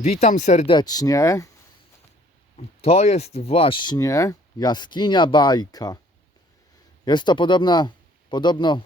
Witam serdecznie. To jest właśnie jaskinia Bajka. Jest to podobna, podobno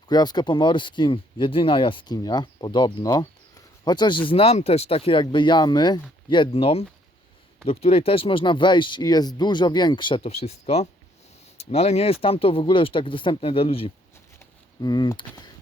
w Kujawsko-Pomorskim jedyna jaskinia, podobno. Chociaż znam też takie jakby jamy, jedną, do której też można wejść i jest dużo większe to wszystko. No ale nie jest tam to w ogóle już tak dostępne dla ludzi. Mm,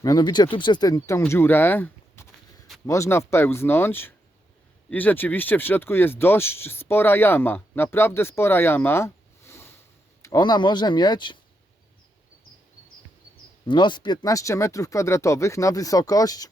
mianowicie tu przez tę, tę dziurę można wpełznąć i rzeczywiście w środku jest dość spora jama. Naprawdę spora jama. Ona może mieć no z 15 metrów kwadratowych na wysokość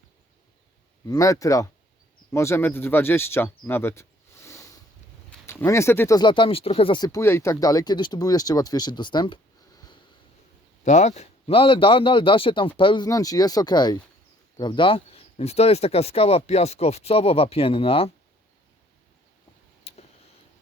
metra. Może metr 20 nawet. No niestety to z latami się trochę zasypuje i tak dalej. Kiedyś tu był jeszcze łatwiejszy dostęp. Tak? No ale nadal da się tam wpełznąć i jest ok. Prawda? Więc to jest taka skała piaskowcowo-wapienna.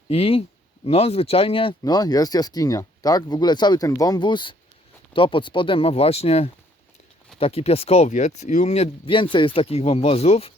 I no zwyczajnie no, jest jaskinia. Tak? W ogóle cały ten wąwóz to pod spodem ma właśnie taki piaskowiec i u mnie więcej jest takich wąwozów,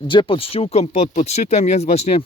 gdzie pod ściółką, pod podszytem jest właśnie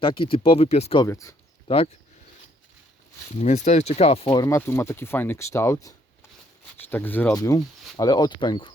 taki typowy piaskowiec. Tak? Więc to jest ciekawa forma, tu ma taki fajny kształt. Się tak zrobił, ale odpękł.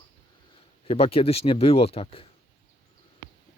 Chyba kiedyś nie było tak.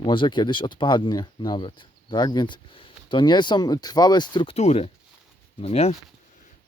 Może kiedyś odpadnie nawet. Tak? Więc to nie są trwałe struktury. No nie?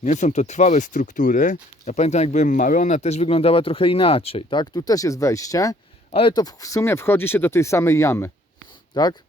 Nie są to trwałe struktury. Ja pamiętam jak byłem mały, ona też wyglądała trochę inaczej. Tak? Tu też jest wejście, ale to w sumie wchodzi się do tej samej jamy. Tak?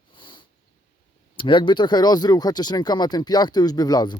Jakby trochę rozrył chociaż rękoma ten piach, to już by wlazł.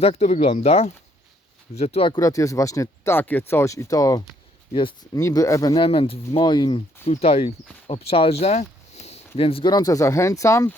Tak to wygląda, że tu akurat jest właśnie takie coś i to jest niby ewenement w moim tutaj obszarze, więc gorąco zachęcam.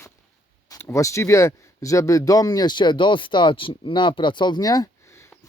Właściwie, żeby do mnie się dostać na pracownię,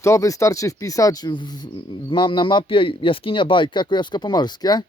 to wystarczy wpisać mam na mapie jaskinia Bajka Kujawsko-Pomorskie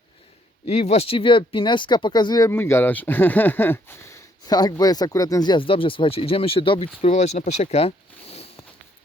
i właściwie Pineska pokazuje mój garaż. tak, bo jest akurat ten zjazd. Dobrze, słuchajcie, idziemy się dobić, spróbować na pasiekę.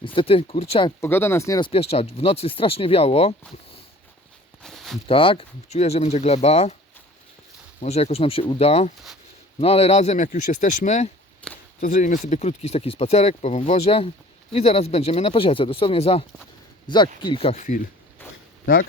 Niestety, kurczę, pogoda nas nie rozpieszcza. W nocy strasznie wiało. Tak, czuję, że będzie gleba. Może jakoś nam się uda. No ale razem, jak już jesteśmy, to zrobimy sobie krótki taki spacerek po wąwozie i zaraz będziemy na pasiece. Dosłownie za, za kilka chwil. Tak?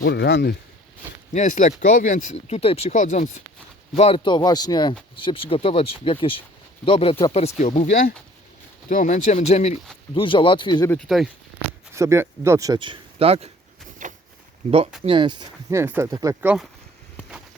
O, rany. Nie jest lekko, więc tutaj przychodząc warto właśnie się przygotować w jakieś dobre traperskie obuwie. W tym momencie będziemy mieli dużo łatwiej, żeby tutaj sobie dotrzeć, tak? Bo nie jest, nie jest tak lekko.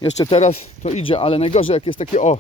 Jeszcze teraz to idzie, ale najgorzej jak jest takie o,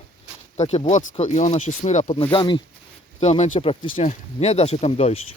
takie błocko i ono się smyra pod nogami, w tym momencie praktycznie nie da się tam dojść.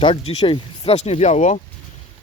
Tak, dzisiaj strasznie wiało.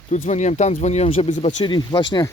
Tu dzwoniłem, tam dzwoniłem, żeby zobaczyli właśnie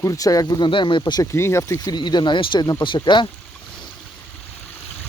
kurczę jak wyglądają moje pasieki. Ja w tej chwili idę na jeszcze jedną pasiekę.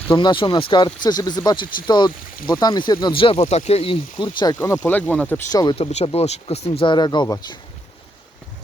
Tą naszą na skarbce, żeby zobaczyć czy to, bo tam jest jedno drzewo takie i kurczę jak ono poległo na te pszczoły, to by trzeba było szybko z tym zareagować.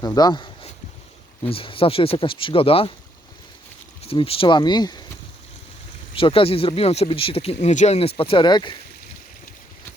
Prawda? Więc zawsze jest jakaś przygoda z tymi pszczołami. Przy okazji zrobiłem sobie dzisiaj taki niedzielny spacerek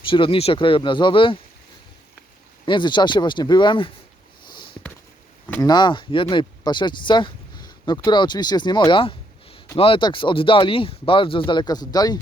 przyrodniczo-krajobrazowy. W międzyczasie właśnie byłem na jednej pasieczce, no, która oczywiście jest nie moja, no ale tak z oddali, bardzo z daleka z oddali,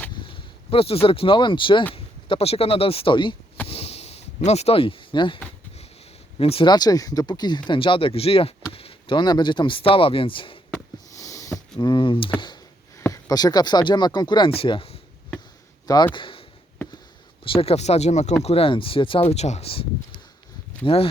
po prostu zerknąłem, czy ta pasieka nadal stoi. No stoi, nie? Więc raczej dopóki ten dziadek żyje, to ona będzie tam stała, więc mm, pasieka w sadzie ma konkurencję. Tak? Pasieka w sadzie ma konkurencję cały czas. Nie?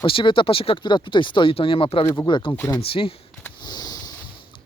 Właściwie ta pasieka, która tutaj stoi, to nie ma prawie w ogóle konkurencji.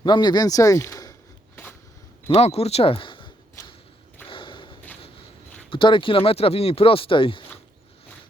No mniej więcej, no kurczę, półtorej kilometra w linii prostej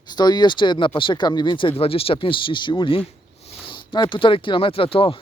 stoi jeszcze jedna pasieka, mniej więcej 25-30 uli. No ale półtorej kilometra to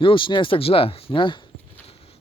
już nie jest tak źle, nie?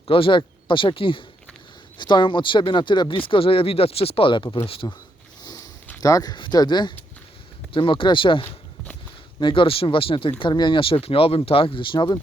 Gorzej jak pasieki stoją od siebie na tyle blisko, że je widać przez pole po prostu. Tak? Wtedy w tym okresie najgorszym właśnie tym karmienia sierpniowym, tak, wrześniowym,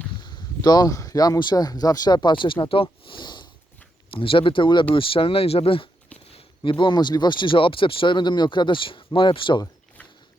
to ja muszę zawsze patrzeć na to, żeby te ule były szczelne i żeby nie było możliwości, że obce pszczoły będą mi okradać moje pszczoły.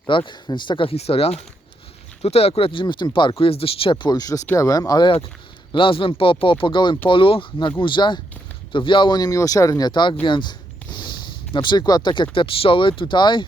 Tak? Więc taka historia. Tutaj akurat idziemy w tym parku, jest dość ciepło, już rozpiałem, ale jak lazłem po, po, po gołym polu na górze, to wiało niemiłosiernie, tak? Więc na przykład tak jak te pszczoły tutaj,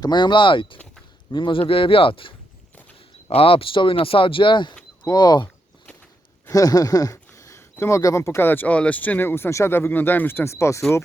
to mają light, mimo że wieje wiatr. A pszczoły na sadzie, ło. tu mogę Wam pokazać, o leszczyny u sąsiada wyglądają już w ten sposób.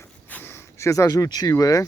Się zażółciły.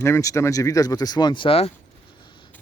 Nie wiem czy to będzie widać, bo to słońce.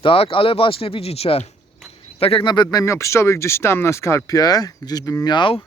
Tak, ale właśnie widzicie. Tak jak nawet bym miał pszczoły gdzieś tam na skarpie, gdzieś bym miał.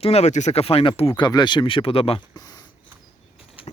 Tu nawet jest taka fajna półka w lesie, mi się podoba.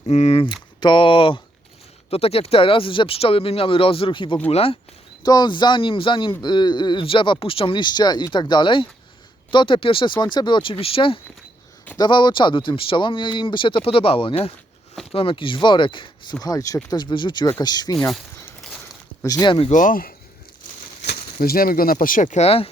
Mm, To, to tak jak teraz, że pszczoły by miały rozruch i w ogóle, to zanim, zanim y, y, drzewa puszczą liście i tak dalej, to te pierwsze słońce by oczywiście dawało czadu tym pszczołom i im by się to podobało, nie? Tu mam jakiś worek, słuchajcie, ktoś by rzucił, jakaś świnia. Weźmiemy go, weźmiemy go na pasiekę,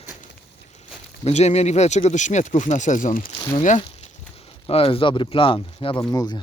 będziemy mieli wiele czego do śmietków na sezon, no nie? To jest dobry plan, ja wam mówię.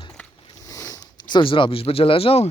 Coś zrobisz, będzie leżał?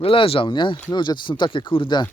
By leżał, nie? Ludzie to są takie kurde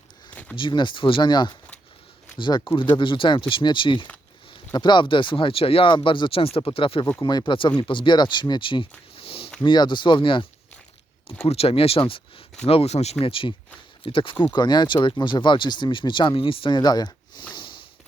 dziwne stworzenia, że kurde wyrzucają te śmieci. Naprawdę, słuchajcie, ja bardzo często potrafię wokół mojej pracowni pozbierać śmieci. Mija dosłownie kurczę miesiąc, znowu są śmieci. I tak w kółko, nie? Człowiek może walczyć z tymi śmieciami, nic to nie daje.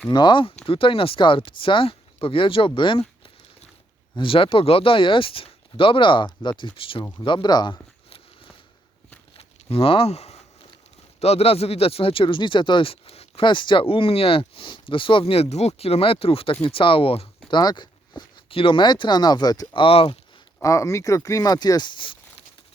No, tutaj na skarbce powiedziałbym, że pogoda jest dobra dla tych pszczół. Dobra. No, to od razu widać, słuchajcie, różnicę to jest kwestia u mnie dosłownie dwóch kilometrów, tak niecało, tak? Kilometra nawet, a, a mikroklimat jest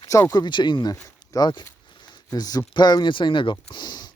całkowicie inny, tak? Jest zupełnie co innego.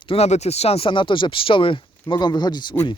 Tu nawet jest szansa na to, że pszczoły mogą wychodzić z uli.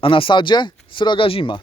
A na sadzie sroga zima.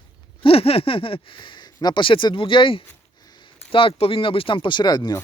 na pasiece długiej? Tak, powinno być tam pośrednio,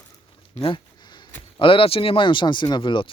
nie? Ale raczej nie mają szansy na wylot.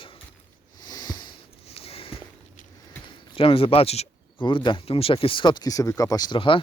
Chciałem zobaczyć. Kurde, tu muszę jakieś schodki sobie wykopać trochę.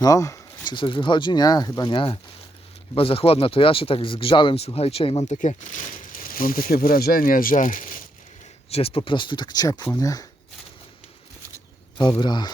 No, czy coś wychodzi? Nie, chyba nie. Chyba za chłodno. To ja się tak zgrzałem, słuchajcie, i mam takie, mam takie wrażenie, że, że jest po prostu tak ciepło, nie? Dobra.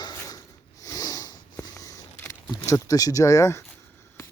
Co tutaj się dzieje?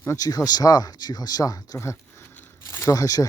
No cicho sza, cicho sza. Trochę, trochę się...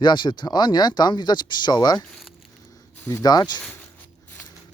Ja się... O nie, tam widać pszczołę. Widać.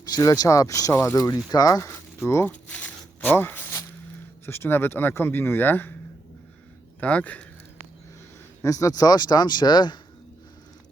Przyleciała pszczoła do ulika. Tu. O. Coś tu nawet ona kombinuje. Tak. Więc no coś tam się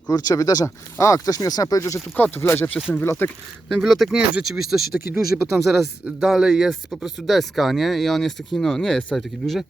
kurczę wydarza. A, ktoś mi ostatnio powiedział, że tu kot wlezie przez ten wylotek. Ten wylotek nie jest w rzeczywistości taki duży, bo tam zaraz dalej jest po prostu deska, nie? I on jest taki, no, nie jest wcale taki duży.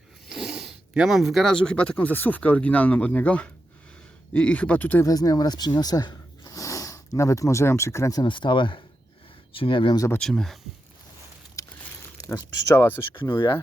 Ja mam w garażu chyba taką zasuwkę oryginalną od niego. I, I chyba tutaj wezmę ją raz przyniosę. Nawet może ją przykręcę na stałe. Czy nie wiem, zobaczymy. Teraz pszczoła coś knuje.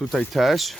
Tutaj też.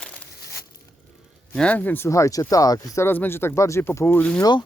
Nie? Więc słuchajcie, tak, teraz będzie tak bardziej po południu.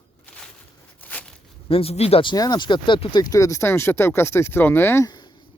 Więc widać, nie? Na przykład te tutaj, które dostają światełka z tej strony,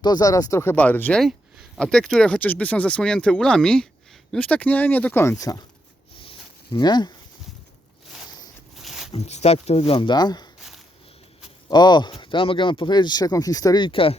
to zaraz trochę bardziej. A te, które chociażby są zasłonięte ulami, już tak nie, nie do końca. Nie? Więc tak to wygląda. O, teraz mogę wam powiedzieć taką historyjkę.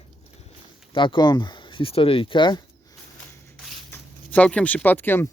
Taką historyjkę. Całkiem przypadkiem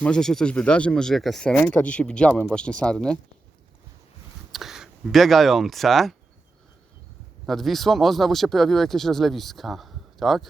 może się coś wydarzy, może jakaś sarenka. Dzisiaj widziałem właśnie sarny. Biegające. Nad Wisłą. O, znowu się pojawiły jakieś rozlewiska. Tak?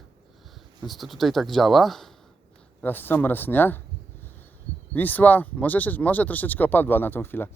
Więc to tutaj tak działa. Raz są, raz nie. Wisła może, się, może troszeczkę opadła na tą chwilę.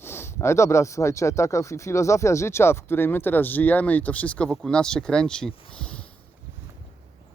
Ale dobra, słuchajcie, taka fi- filozofia życia, w której my teraz żyjemy i to wszystko wokół nas się kręci.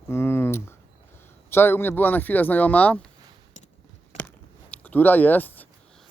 Mm. Wczoraj u mnie była na chwilę znajoma, która jest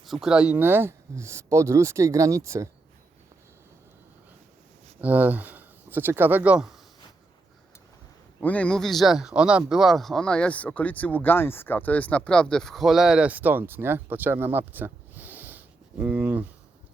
z Ukrainy, spod ruskiej granicy. E, Co ciekawego, u niej mówi, że ona była, ona jest z okolicy Ługańska. To jest naprawdę w cholerę stąd, nie? Patrzyłem na mapce. Mm.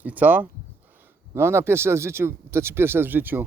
I co? No ona pierwszy raz w życiu, to czy pierwszy raz w życiu,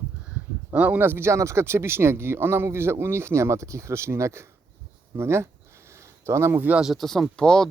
ona u nas widziała na przykład przebiśniegi. Ona mówi, że u nich nie ma takich roślinek no nie? To ona mówiła, że to są pod...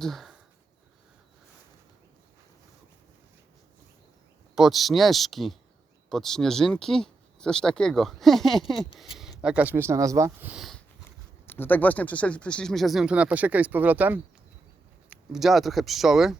podśnieżki, podśnieżynki, coś takiego. Taka śmieszna nazwa. No tak właśnie przeszliśmy się z nią tu na pasiekę i z powrotem. Widziała trochę pszczoły.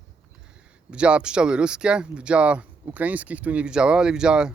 Widziała pszczoły ruskie, widziała ukraińskich, tu nie widziała, ale widziała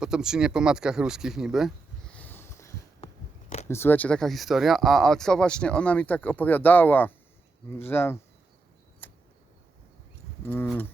potomczynie po matkach ruskich niby. Więc słuchajcie, taka historia. A, a co właśnie ona mi tak opowiadała, że mm,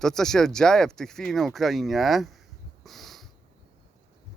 to, co się dzieje w tej chwili na Ukrainie,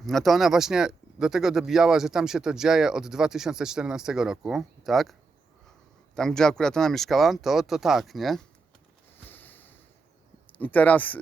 no to ona właśnie do tego dobijała, że tam się to dzieje od 2014 roku, tak? Tam, gdzie akurat ona mieszkała, to, to tak, nie? I teraz,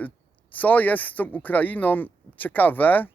co jest z tą Ukrainą ciekawe,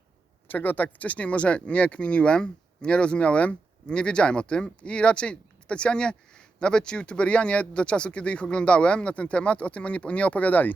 czego tak wcześniej może nie kminiłem, nie rozumiałem, nie wiedziałem o tym i raczej specjalnie nawet ci youtuberianie do czasu, kiedy ich oglądałem na ten temat, o tym oni nie opowiadali.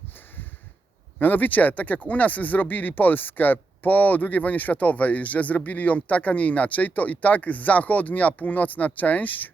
Mianowicie, tak jak u nas zrobili Polskę po II wojnie światowej, że zrobili ją tak, a nie inaczej, to i tak zachodnia, północna część,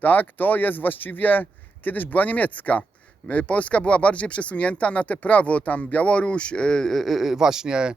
tak, to jest właściwie, kiedyś była niemiecka. Y, Polska była bardziej przesunięta na te prawo, tam Białoruś, yy, yy, właśnie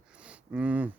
yy,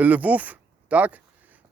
Lwów, tak,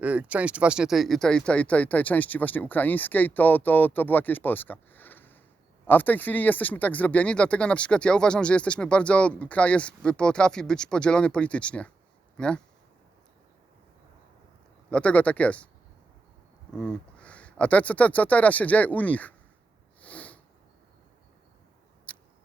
Yy, część właśnie tej, tej, tej, tej, tej części właśnie ukraińskiej, to, to, to była kiedyś Polska. A w tej chwili jesteśmy tak zrobieni, dlatego na przykład ja uważam, że jesteśmy bardzo, kraj jest, potrafi być podzielony politycznie, nie? Dlatego tak jest. Mm. A te, co, te, co teraz się dzieje u nich?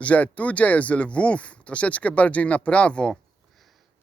Że tu gdzie jest Lwów, troszeczkę bardziej na prawo,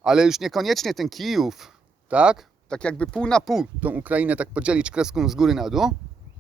ale już niekoniecznie ten Kijów, tak? Tak jakby pół na pół tą Ukrainę tak podzielić kreską z góry na dół,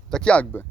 tak jakby.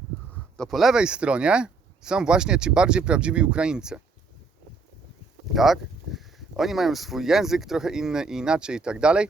To po lewej stronie są właśnie ci bardziej prawdziwi Ukraińcy. Tak? Oni mają swój język trochę inny i inaczej i tak dalej.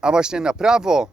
A właśnie na prawo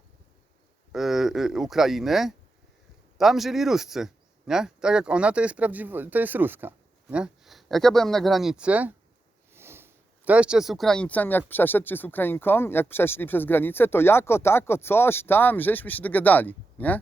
y, y, Ukrainy tam żyli Ruscy, nie? Tak jak ona to jest prawdziwa, to jest Ruska, nie? Jak ja byłem na granicy, jeszcze z Ukraińcem, jak przeszedł, czy z Ukrainką, jak przeszli przez granicę, to jako tako coś tam, żeśmy się dogadali, nie?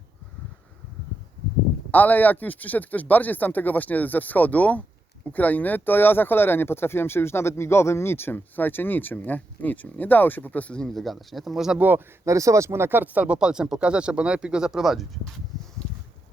Ale jak już przyszedł ktoś bardziej z tamtego właśnie ze wschodu Ukrainy, to ja za cholerę nie potrafiłem się już nawet migowym niczym. Słuchajcie, niczym, nie? Niczym. Nie dało się po prostu z nimi dogadać, nie? To można było narysować mu na kartce albo palcem pokazać, albo najlepiej go zaprowadzić.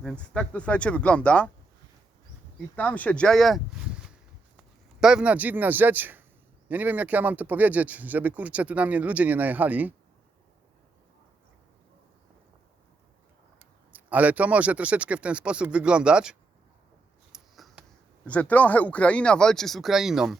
Więc tak to, słuchajcie, wygląda. I tam się dzieje pewna dziwna rzecz. Ja nie wiem, jak ja mam to powiedzieć, żeby kurczę tu na mnie ludzie nie najechali. Ale to może troszeczkę w ten sposób wyglądać, że trochę Ukraina walczy z Ukrainą.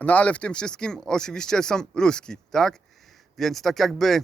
No ale w tym wszystkim oczywiście są Ruski, tak? Więc tak jakby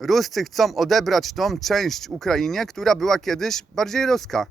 Ruscy chcą odebrać tą część Ukrainie, która była kiedyś bardziej ruska.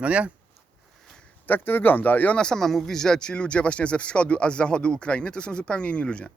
No nie? Tak to wygląda. I ona sama mówi, że ci ludzie właśnie ze wschodu, a z zachodu Ukrainy to są zupełnie inni ludzie.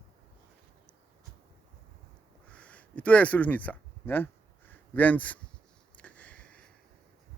I tu jest różnica, nie? Więc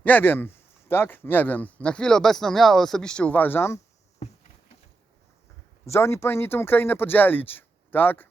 nie wiem, tak? Nie wiem. Na chwilę obecną ja osobiście uważam, że oni powinni tę Ukrainę podzielić, tak?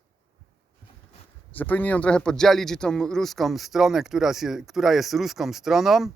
Że powinni ją trochę podzielić i tą ruską stronę, która jest, która jest ruską stroną,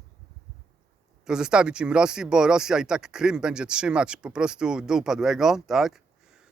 to zostawić im Rosji, bo Rosja i tak Krym będzie trzymać po prostu do upadłego, tak?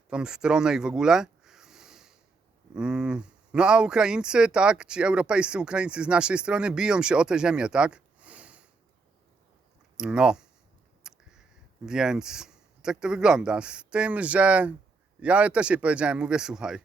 Tą stronę i w ogóle. Mm. No a Ukraińcy, tak, ci europejscy Ukraińcy z naszej strony biją się o tę ziemię, tak? No. Więc tak to wygląda. Z tym, że ja też jej powiedziałem, mówię, słuchaj,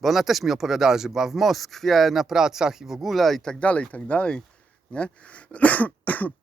bo ona też mi opowiadała, że była w Moskwie na pracach i w ogóle i tak dalej, i tak dalej, nie?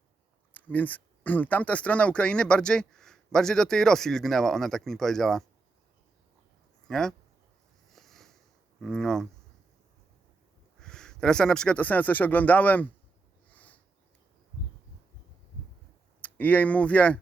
Więc tamta strona Ukrainy bardziej, bardziej do tej Rosji lgnęła, ona tak mi powiedziała. Nie? No. Teraz ja na przykład ostatnio coś oglądałem i jej mówię,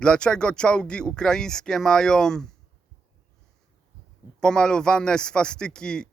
dlaczego czołgi ukraińskie mają pomalowane swastyki,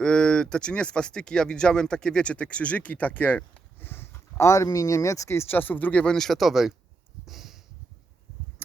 yy, to czy nie swastyki, ja widziałem takie, wiecie, te krzyżyki takie armii niemieckiej z czasów II wojny światowej.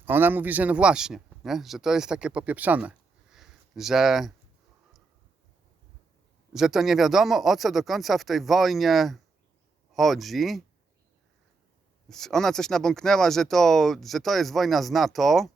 Ona mówi, że no właśnie, nie? że to jest takie popieprzone, że że to nie wiadomo o co do końca w tej wojnie chodzi, Ona coś nabąknęła, że to, że to jest wojna z NATO.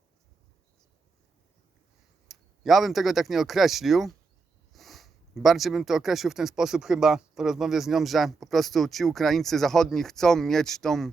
Ja bym tego tak nie określił. Bardziej bym to określił w ten sposób chyba po rozmowie z nią, że po prostu ci Ukraińcy zachodni chcą mieć tą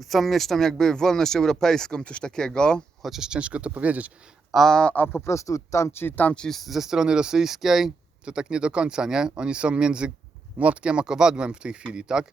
chcą mieć tą jakby wolność europejską, coś takiego, chociaż ciężko to powiedzieć, a, a po prostu tamci, tamci ze strony rosyjskiej to tak nie do końca, nie? Oni są między młotkiem a kowadłem w tej chwili, tak?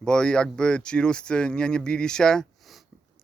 Bo jakby ci Ruscy nie, nie bili się,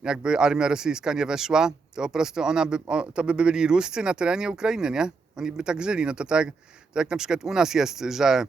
jakby armia rosyjska nie weszła, to po prostu ona by, to by byli Ruscy na terenie Ukrainy, nie? Oni by tak żyli, no to tak, tak jak na przykład u nas jest, że,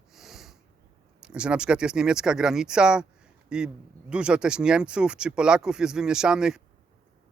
że na przykład jest niemiecka granica i dużo też Niemców czy Polaków jest wymieszanych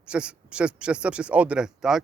przez, przez, przez co? Przez Odrę, tak?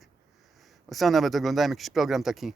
Ostatnio nawet oglądałem jakiś program taki,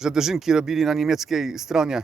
że dożynki robili na niemieckiej stronie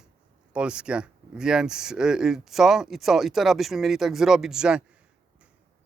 polskie, więc y, y, co i co? I teraz byśmy mieli tak zrobić, że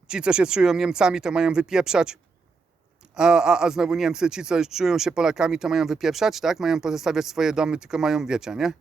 ci, co się czują Niemcami, to mają wypieprzać, a, a, a znowu Niemcy, ci, co czują się Polakami, to mają wypieprzać, tak? Mają pozostawiać swoje domy, tylko mają, wiecie, nie?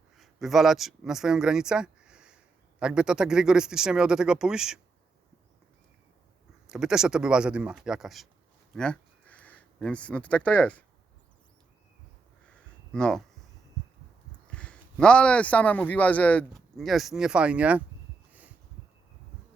Wywalać na swoją granicę? Jakby to tak rygorystycznie miało do tego pójść, to by też to była zadyma jakaś, nie? Więc no to tak to jest. No. No ale sama mówiła, że jest niefajnie,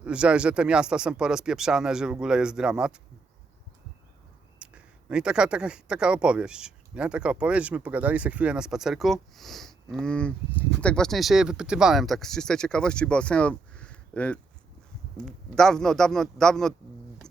że, że te miasta są porozpieprzane, że w ogóle jest dramat. No i taka, taka, taka opowieść, nie? Taka opowieść, my pogadali sobie chwilę na spacerku. Mm, I tak właśnie się je wypytywałem, tak z czystej ciekawości, bo ostatnio y, dawno, dawno, dawno,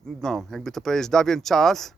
no jakby to powiedzieć, dawien czas,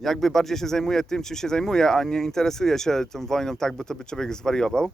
jakby bardziej się zajmuje tym, czym się zajmuje, a nie interesuje się tą wojną tak, bo to by człowiek zwariował.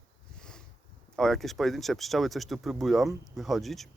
O, jakieś pojedyncze pszczoły coś tu próbują wychodzić.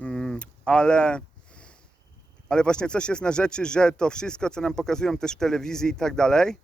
Mm, ale, ale właśnie coś jest na rzeczy, że to wszystko, co nam pokazują też w telewizji i tak dalej,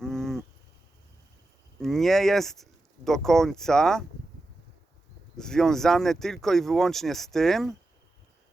mm, nie jest do końca związane tylko i wyłącznie z tym,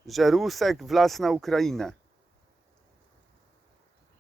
że Rusek wlazł na Ukrainę.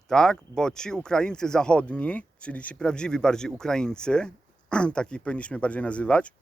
Tak? Bo ci Ukraińcy zachodni, czyli ci prawdziwi bardziej Ukraińcy, takich powinniśmy bardziej nazywać,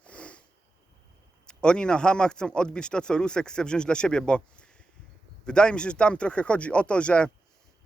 oni na Hama chcą odbić to, co Rusek chce wziąć dla siebie, bo wydaje mi się, że tam trochę chodzi o to, że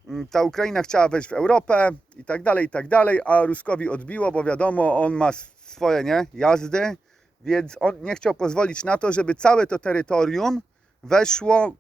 mm, ta Ukraina chciała wejść w Europę i tak dalej, i tak dalej, a Ruskowi odbiło, bo wiadomo, on ma swoje nie, jazdy, więc on nie chciał pozwolić na to, żeby całe to terytorium weszło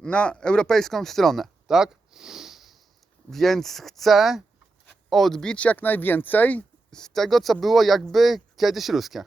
na europejską stronę, tak? Więc chce odbić jak najwięcej z tego, co było jakby kiedyś ruskie.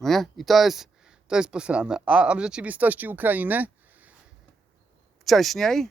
No nie? I to jest, to jest posrane. A, a w rzeczywistości Ukrainy wcześniej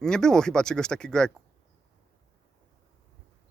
nie było chyba czegoś takiego jak,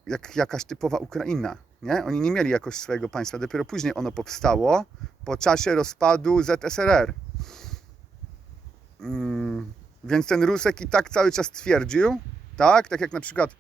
jak jakaś typowa Ukraina. Nie? Oni nie mieli jakoś swojego państwa. Dopiero później ono powstało po czasie rozpadu ZSRR. Mm, więc ten Rusek i tak cały czas twierdził, tak, tak jak na przykład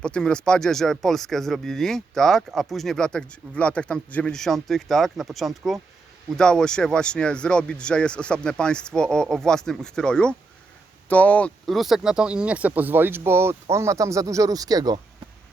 po tym rozpadzie, że Polskę zrobili, tak, a później w latach, w latach tam 90., tak, na początku udało się właśnie zrobić, że jest osobne państwo o, o własnym ustroju, to Rusek na to im nie chce pozwolić, bo on ma tam za dużo ruskiego.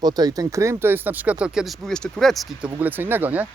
Po tej, ten Krym to jest na przykład, to kiedyś był jeszcze turecki, to w ogóle co innego, nie?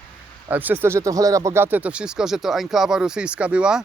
Ale przez to, że to cholera bogate, to wszystko, że to enklawa rosyjska była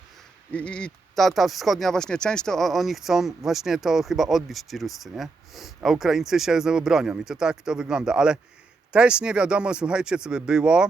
i, i ta, ta wschodnia właśnie część, to oni chcą właśnie to chyba odbić ci Ruscy, nie? A Ukraińcy się znowu bronią i to tak to wygląda, ale też nie wiadomo, słuchajcie, co by było,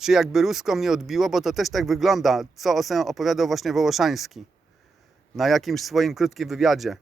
czy jakby Ruskom nie odbiło, bo to też tak wygląda, co ostatnio opowiadał właśnie Wołoszański na jakimś swoim krótkim wywiadzie,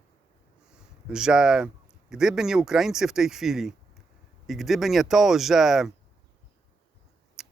że gdyby nie Ukraińcy w tej chwili i gdyby nie to, że,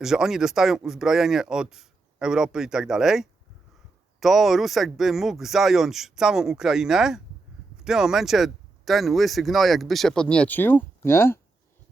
że oni dostają uzbrojenie od Europy i tak dalej, to Rusek by mógł zająć całą Ukrainę. W tym momencie ten łysy gnojek by się podniecił, nie?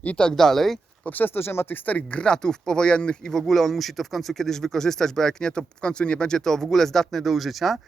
I tak dalej. Poprzez to, że ma tych starych gratów powojennych i w ogóle on musi to w końcu kiedyś wykorzystać, bo jak nie, to w końcu nie będzie to w ogóle zdatne do użycia.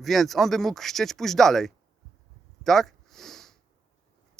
Więc on by mógł chcieć pójść dalej. Tak?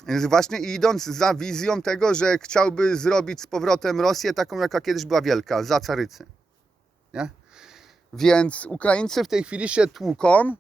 Więc Właśnie idąc za wizją tego, że chciałby zrobić z powrotem Rosję taką, jaka kiedyś była wielka, za carycy. Nie? Więc Ukraińcy w tej chwili się tłuką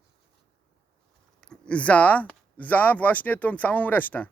za, za właśnie tą całą resztę.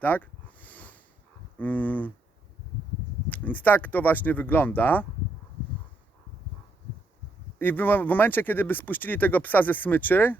Tak? Mm. Więc tak to właśnie wygląda. i w, mo- w momencie, kiedy by spuścili tego psa ze smyczy,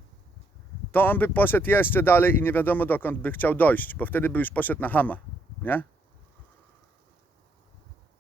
to on by poszedł jeszcze dalej i nie wiadomo dokąd by chciał dojść, bo wtedy by już poszedł na hama, nie?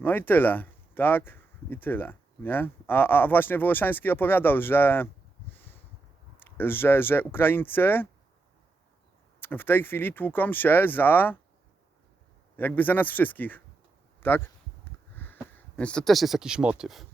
No i tyle, tak? I tyle, nie? A, a właśnie Wołoszański opowiadał, że, że, że Ukraińcy w tej chwili tłuką się za jakby za nas wszystkich, tak? Więc to też jest jakiś motyw,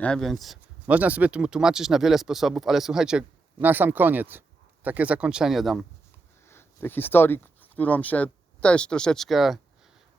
nie? Więc można sobie tu tłumaczyć na wiele sposobów, ale słuchajcie, na sam koniec takie zakończenie dam tej historii, w którą się też troszeczkę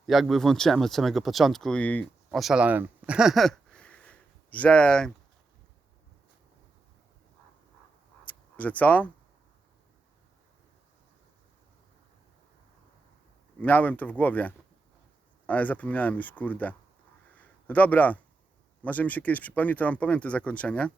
jakby włączyłem od samego początku i oszalałem. że że co? Miałem to w głowie, ale zapomniałem już, kurde. No dobra, może mi się kiedyś przypomni, to wam powiem to zakończenie.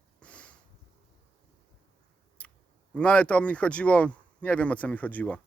No ale to mi chodziło, nie wiem o co mi chodziło.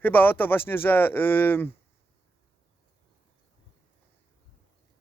Chyba o to właśnie, że yy,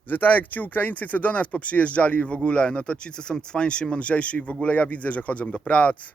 że tak jak ci Ukraińcy, co do nas poprzyjeżdżali w ogóle, no to ci, co są cwańsi, mądrzejsi w ogóle ja widzę, że chodzą do prac,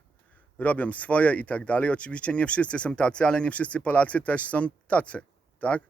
robią swoje i tak dalej. Oczywiście nie wszyscy są tacy, ale nie wszyscy Polacy też są tacy, tak?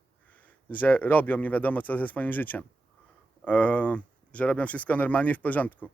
Że robią nie wiadomo co ze swoim życiem. Eee, że robią wszystko normalnie w porządku.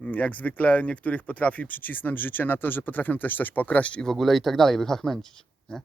Jak zwykle niektórych potrafi przycisnąć życie na to, że potrafią też coś pokraść i w ogóle i tak dalej, wychachmęcić, nie?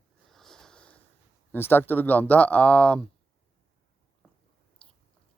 Więc tak to wygląda, a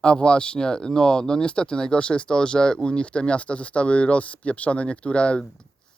a właśnie, no, no niestety najgorsze jest to, że u nich te miasta zostały rozpieprzone niektóre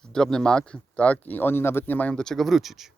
w drobny mak, tak? I oni nawet nie mają do czego wrócić.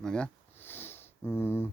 No nie? Mm,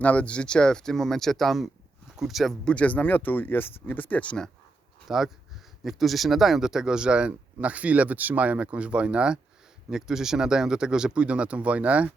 nawet życie w tym momencie tam, kurczę, w budzie z namiotu jest niebezpieczne, tak? Niektórzy się nadają do tego, że na chwilę wytrzymają jakąś wojnę. Niektórzy się nadają do tego, że pójdą na tą wojnę,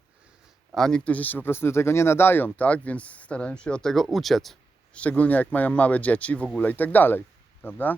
a niektórzy się po prostu do tego nie nadają, tak? Więc starają się od tego uciec. Szczególnie jak mają małe dzieci w ogóle i tak dalej, prawda?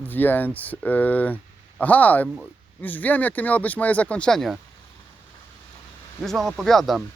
Więc, yy... aha, już wiem, jakie miało być moje zakończenie. Już Wam opowiadam.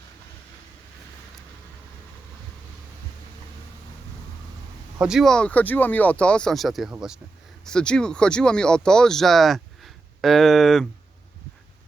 Chodziło, chodziło mi o to, sąsiad jechał właśnie. Chodziło, mi o to, że yy,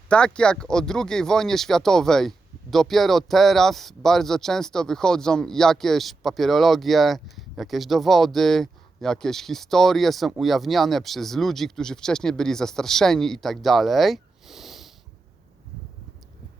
tak jak o II wojnie światowej dopiero teraz bardzo często wychodzą jakieś papierologie, jakieś dowody, jakieś historie są ujawniane przez ludzi, którzy wcześniej byli zastraszeni i tak dalej.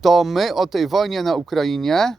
To my o tej wojnie na Ukrainie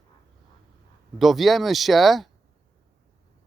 dowiemy się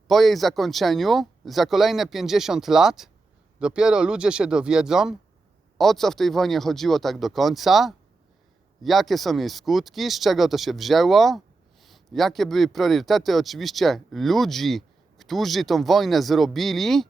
po jej zakończeniu za kolejne 50 lat. Dopiero ludzie się dowiedzą, o co w tej wojnie chodziło tak do końca, jakie są jej skutki, z czego to się wzięło, jakie były priorytety oczywiście ludzi, którzy tą wojnę zrobili,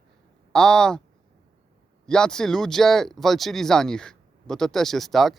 a jacy ludzie walczyli za nich. Bo to też jest tak,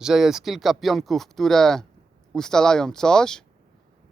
że jest kilka pionków, które ustalają coś,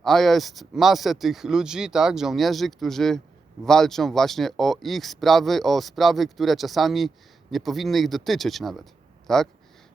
a jest masę tych ludzi, tak, żołnierzy, którzy walczą właśnie o ich sprawy, o sprawy, które czasami nie powinny ich dotyczyć nawet, tak?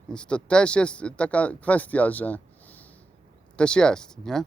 Więc to też jest taka kwestia, że też jest, nie?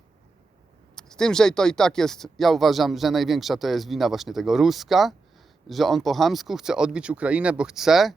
Z tym, że to i tak jest, ja uważam, że największa to jest wina właśnie tego Ruska, że on po chamsku chce odbić Ukrainę, bo chce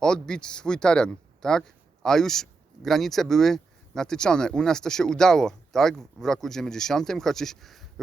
odbić swój teren, tak? A już granice były natyczone. U nas to się udało, tak? W roku 90, chociaż,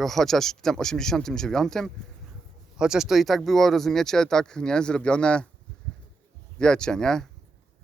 chociaż tam 89, chociaż to i tak było, rozumiecie, tak, nie, zrobione, wiecie, nie?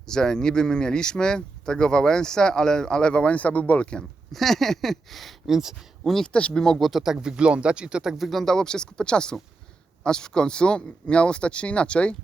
Że niby my mieliśmy tego Wałęsę, ale, ale Wałęsa był Bolkiem. Więc u nich też by mogło to tak wyglądać i to tak wyglądało przez kupę czasu. Aż w końcu miało stać się inaczej.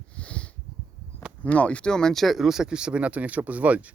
No i w tym momencie Rusek już sobie na to nie chciał pozwolić.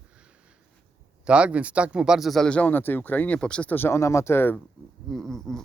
Tak, więc tak mu bardzo zależało na tej Ukrainie, poprzez to, że ona ma te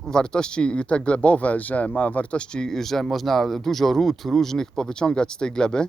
wartości te glebowe, że ma wartości, że można dużo ród różnych powyciągać z tej gleby,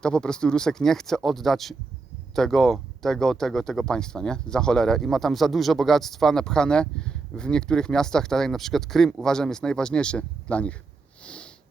to po prostu Rusek nie chce oddać tego, tego, tego, tego państwa, nie? Za cholerę. I ma tam za dużo bogactwa napchane w niektórych miastach, tak jak na przykład Krym uważam jest najważniejszy dla nich.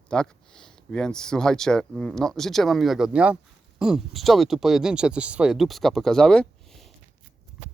Tak? Więc słuchajcie, mm, no, życzę Wam miłego dnia. Pszczoły tu pojedyncze coś swoje dubska pokazały.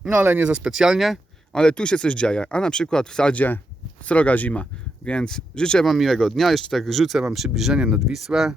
No ale nie za specjalnie, ale tu się coś dzieje. A na przykład w sadzie sroga zima. Więc życzę Wam miłego dnia. Jeszcze tak rzucę Wam przybliżenie nad Wisłę.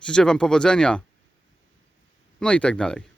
Życzę Wam powodzenia. No i tak dalej.